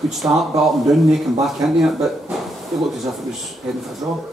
Good start, Barton down, they come back into it, but it looked as if it was heading for a draw.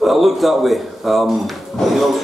Well, it looked that way. Um, you know,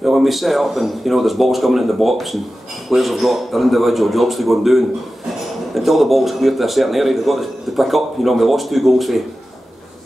you know, when we set up and you know there's balls coming in the box and players have got their individual jobs to go and do, and until the ball's cleared to a certain area, they've got to, to pick up. You know, we lost two goals for,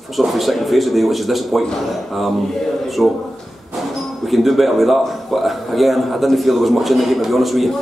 for sort of the second phase of the day, which is disappointing. Um, so we can do better with that. But uh, again, I didn't feel there was much in the game. To be honest with you,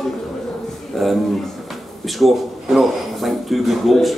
um, we score. You know, I think two good goals.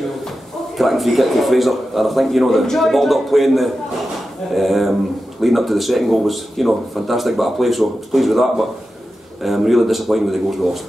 Cracking free kick to Fraser, and I think you know the, the ball up play in the um, leading up to the second goal was you know fantastic bit of play. So I was pleased with that, but um, really disappointed with the goals we lost.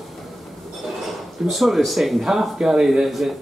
It was sort of the second half, Gary, that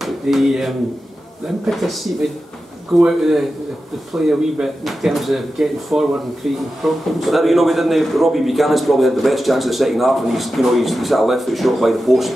the, the, um, the impetus seemed go out of the, the, play a wee bit in terms of getting forward and creating problems. But you know, we didn't. have- Robbie Buchanan's probably had the best chance of the second half, and he's, you know, he's, he's had a left foot shot by the post.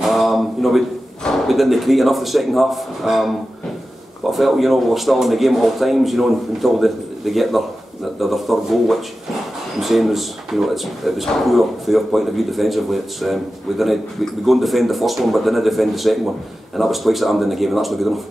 Um, you know, we, we didn't create enough the second half. Um, but I felt, you know, we we're still in the game at all times. You know, until they, they get their, their, their third goal, which I'm saying was, you know, it's, it was poor from your point of view defensively. It's um, we didn't we, we go and defend the first one, but didn't defend the second one, and that was twice that happened in the game, and that's not good enough.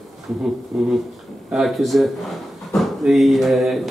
Because uh, the, uh,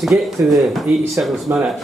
to get to the 87th minute,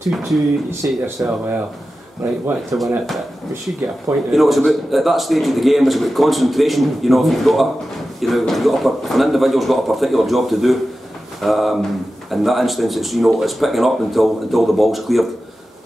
2-2, you say to yourself, well, right, wanted to win it, but we should get a point. You know, it's about at that stage of the game. It's about concentration. You know, if you've got a, you know, you've got a, if an individual's got a particular job to do. Um, in that instance, it's you know, it's picking up until until the ball's cleared.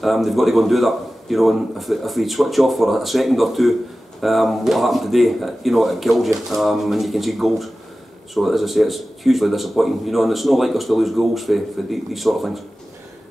Um, they've got to go and do that. You know, and if if we switch off for a, second or two, um, what happened today? uh, You know, it killed you, um, and you can see goals. So as I say, it's hugely disappointing. You know, and it's not like us to lose goals for, for these sort of things.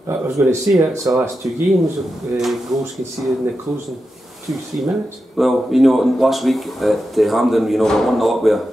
I was going to say it's the last two games, uh, goals conceded in the closing two, three minutes. Well, you know, last week at uh, Hampden, you know, we won up where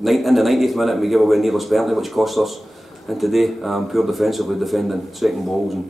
in the 90th minute we gave away a nearless penalty, which cost us. And today, um, pure defensively defending second balls, and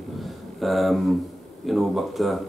um, you know, but uh,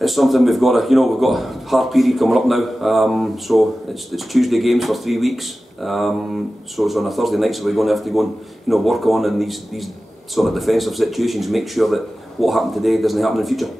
it's something we've got. To, you know, we've got a hard period coming up now. Um, so it's, it's Tuesday games for three weeks. Um, so it's on a Thursday night, so we're going to have to go and you know work on in these these sort of defensive situations, make sure that what happened today doesn't happen in the future.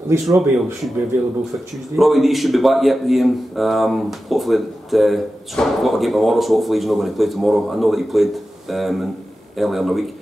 At least Robbie should be available for Tuesday. Robbie Lee should be back yet, Ian. Um, hopefully, uh, got a game tomorrow, so hopefully he's not going to play tomorrow. I know that he played um, earlier in the week,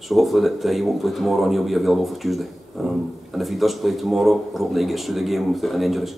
so hopefully that uh, he won't play tomorrow and he'll be available for Tuesday. Um, and if he does play tomorrow, we're hoping that he gets through the game without any injuries.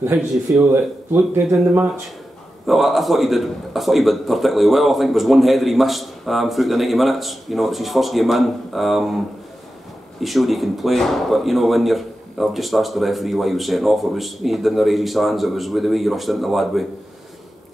And how did you feel that Luke did in the match? Well, I, I thought he did. I thought he did particularly well. I think it was one header he missed um, throughout the 90 minutes. You know, it's his first game in. Um, he showed he can play, but you know when you're. I've just asked the referee why he was setting off. It was he didn't raise his hands. It was with the way he rushed into the lad with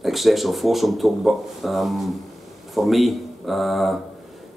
excessive force. I'm told, but um, for me, uh,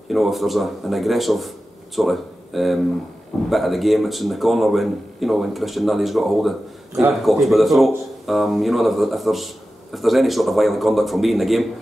you know, if there's a, an aggressive sort of um, bit of the game that's in the corner when you know when Christian Nani's got a hold of David ah, Cox by the throat. Um, you know, and if, if there's if there's any sort of violent conduct from me in the game,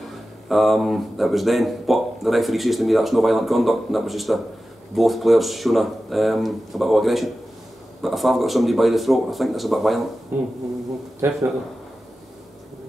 um, it was then. But the referee says to me that's no violent conduct, and that was just a, both players showing a, um, a bit of aggression. But if I've got somebody by the throat, I think that's a bit violent. Mm -hmm, definitely.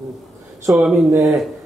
Mm. So I mean. Uh,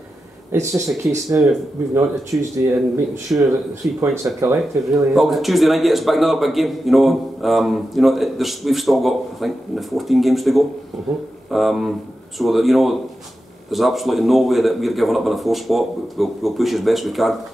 it's just a case now of moving on to Tuesday and making sure that the three points are collected, really. isn't Well, it? Tuesday night, yeah, it's big, another big game. You know, um, you know, it, there's, we've still got, I think, 14 games to go. Mhm. Um, so that you know, there's absolutely no way that we're giving up on a fourth spot. We'll, we'll push as best we can.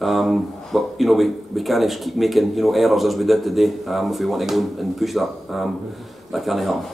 Um, but you know, we, we can't just keep making you know errors as we did today. Um, if we want to go and push that, um, that can't happen.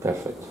Perfect.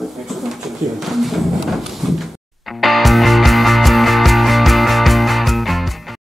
Excellent. Thank you.